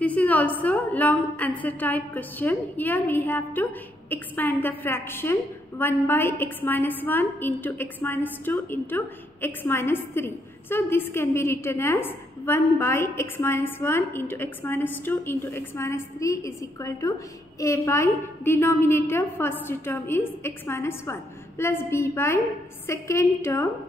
this is also long answer type question. Here we have to expand the fraction 1 by x minus 1 into x minus 2 into x minus 3. So this can be written as 1 by x minus 1 into x minus 2 into x minus 3 is equal to a by denominator first term is x minus 1 plus b by second term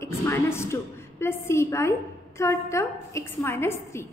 x minus 2 plus c by third term x minus 3.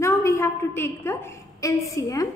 Now we have to take the LCM.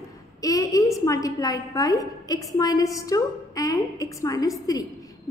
A is multiplied by x minus 2 and x minus 3.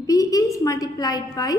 B is multiplied by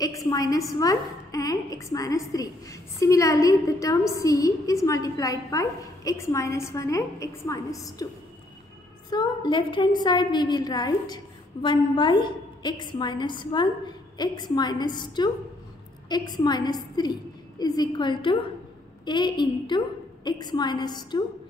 x minus 1 and x minus 3. Similarly, the term C is multiplied by x minus 1 and x minus 2. So, left hand side we will write 1 by x minus 1, x minus 2, x minus 3 is equal to a into x minus 2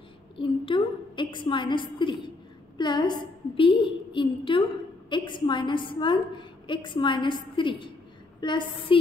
into x minus 3 plus b into x minus 1 x minus 3 plus c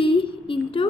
into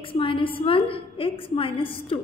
x minus 1 x minus 2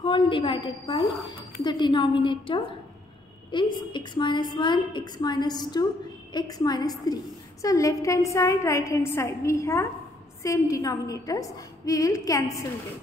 whole divided by the denominator is x minus 1 x minus 2 x minus 3 so left hand side right hand side we have same denominators. We will cancel them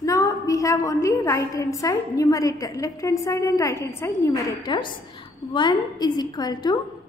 now we have only right hand side numerator left hand side and right hand side numerators. 1 is equal to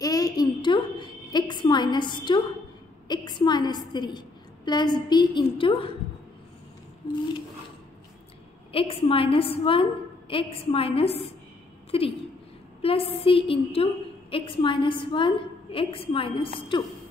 a into x minus 2 x minus 3 plus b into mm, x minus 1 x minus 3 plus c into x minus 1 x minus 2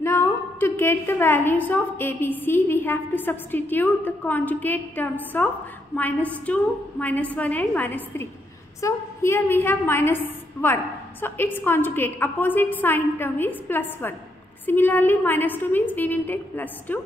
now to get the values of ABC we have to substitute the conjugate terms of minus 2, minus 1 and minus 3. So here we have minus 1. So its conjugate opposite sign term is plus 1. Similarly minus 2 means we will take plus 2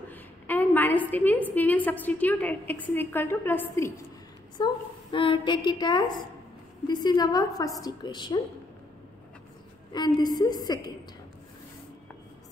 and minus 3 means we will substitute at x is equal to plus 3. So uh, take it as this is our first equation and this is second.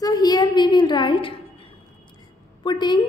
So here we will write putting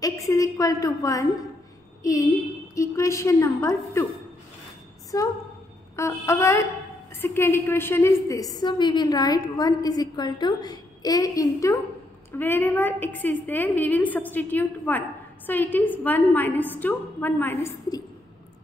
x is equal to 1 in equation number 2. So uh, our second equation is this. So we will write 1 is equal to a into wherever x is there we will substitute 1. So it is 1 minus 2 1 minus 3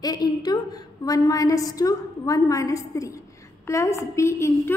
a into 1 minus 2 1 minus 3 plus b into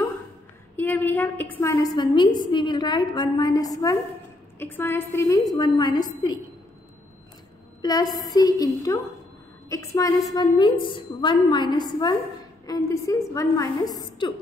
here we have x minus 1 means we will write 1 minus 1 x minus 3 means 1 minus 3 plus c into x minus 1 means 1 minus 1 and this is 1 minus 2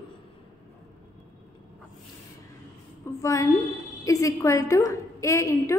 1 is equal to a into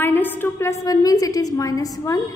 minus 2 plus 1 means it is minus 1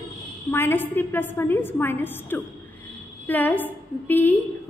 minus 3 plus 1 is minus 2 plus b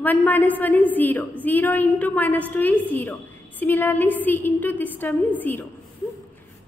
1 minus 1 is 0 0 into minus 2 is 0 similarly c into this term is 0 hmm?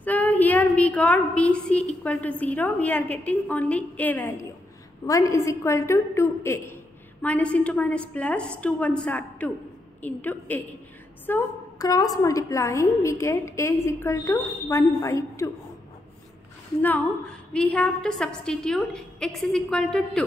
so here we got bc equal to 0 we are getting only a value. 1 is equal to 2a minus into minus plus 2 ones are 2 into a. So cross multiplying we get a is equal to 1 by 2 now we have to substitute x is equal to 2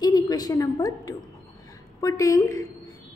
in equation number 2. Putting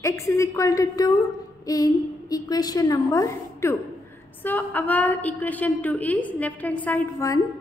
x is equal to 2 in equation number 2. So our equation 2 is left hand side 1.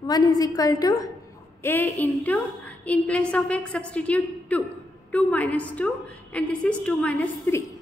1 is equal to a into in place of x substitute 2. 2 minus 2 and this is 2 minus 3.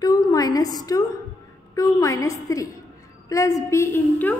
2 minus 2, 2 minus 3 plus b into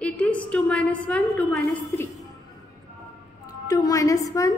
it is 2 minus 1, 2 minus 3. 2 minus 1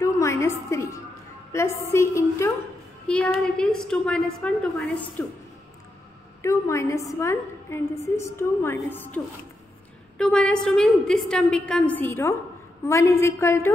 2 minus 3 plus c into here it is 2 minus 1 2 minus 2 2 minus 1 and this is 2 minus 2 2 minus 2 means this term becomes 0 1 is equal to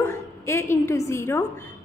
a into 0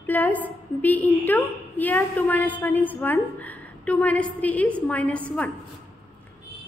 plus b into here 2 minus 1 is 1 2 minus 3 is minus 1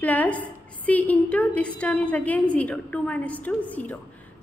plus c into this term is again 0 2 minus 2 0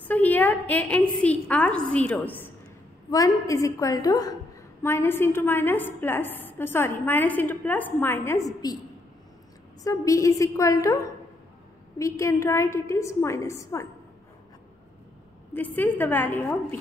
so here A and C are zeros. 1 is equal to minus into minus plus, sorry, minus into plus minus B. So B is equal to, we can write it is minus 1 this is the value of b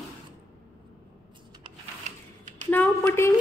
now putting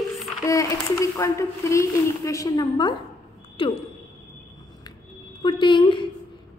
uh, x is equal to 3 in equation number 2 putting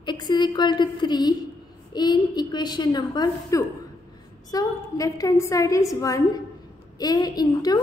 x is equal to 3 in equation number 2 so left hand side is 1 a into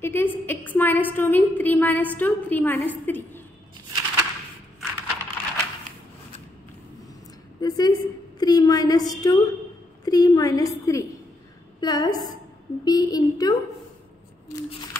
it is x minus 2 means 3 minus 2 3 minus 3 this is 3 minus 2 3 minus 3 plus b into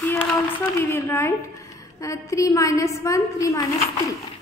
here also we will write uh, 3 minus 1 3 minus 3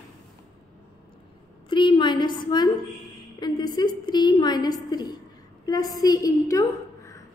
3 minus 1 and this is 3 minus 3 plus c into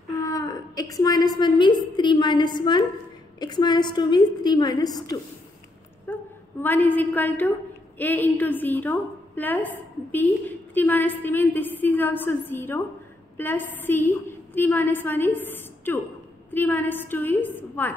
uh, x minus 1 means 3 minus 1 x minus 2 means 3 minus 2. So 1 is equal to a into 0 plus b 3 minus 3 means this is also 0 plus c 3 minus 1 is 2 3 minus 2 is 1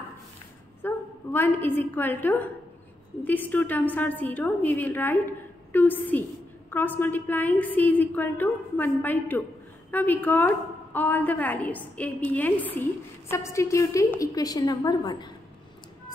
so 1 is equal to these two terms are 0 we will write 2c cross multiplying c is equal to 1 by 2 now we got all the values a b and c substituting equation number 1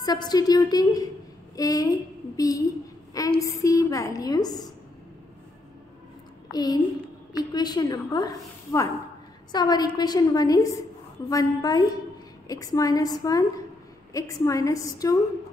substituting A, B and C values in equation number 1. So our equation 1 is 1 by x minus 1, x minus 2,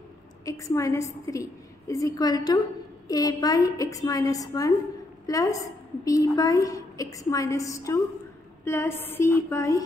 x minus 3 is equal to a by x minus 1 plus b by x minus 2 plus c by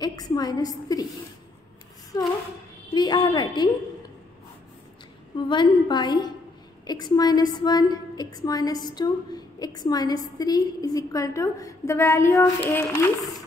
x minus 3. So we are writing 1 by x minus 1, x minus 2, x minus 3 is equal to the value of a is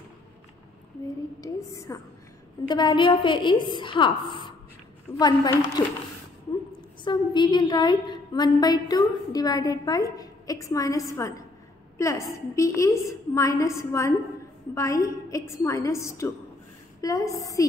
where it is the value of a is half 1 by 2 hmm? so we will write 1 by 2 divided by x minus 1 plus b is minus 1 by x minus 2 plus c.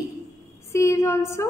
c is also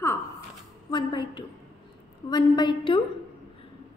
half 1 by 2 1 by 2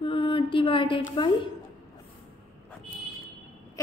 uh, divided by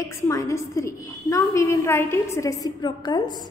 x minus 3 now we will write its reciprocals.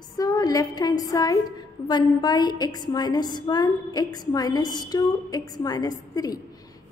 So left hand side 1 by x minus 1 x minus 2 x minus 3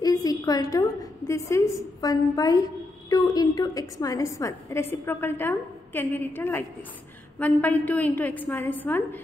is equal to this is 1 by 2 into x minus 1 reciprocal term can be written like this. 1 by 2 into x minus 1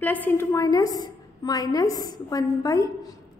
plus into minus minus 1 by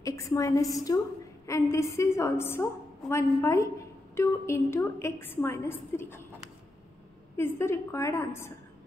x minus 2 and this is also 1 by 2 into x minus 3 is the required answer.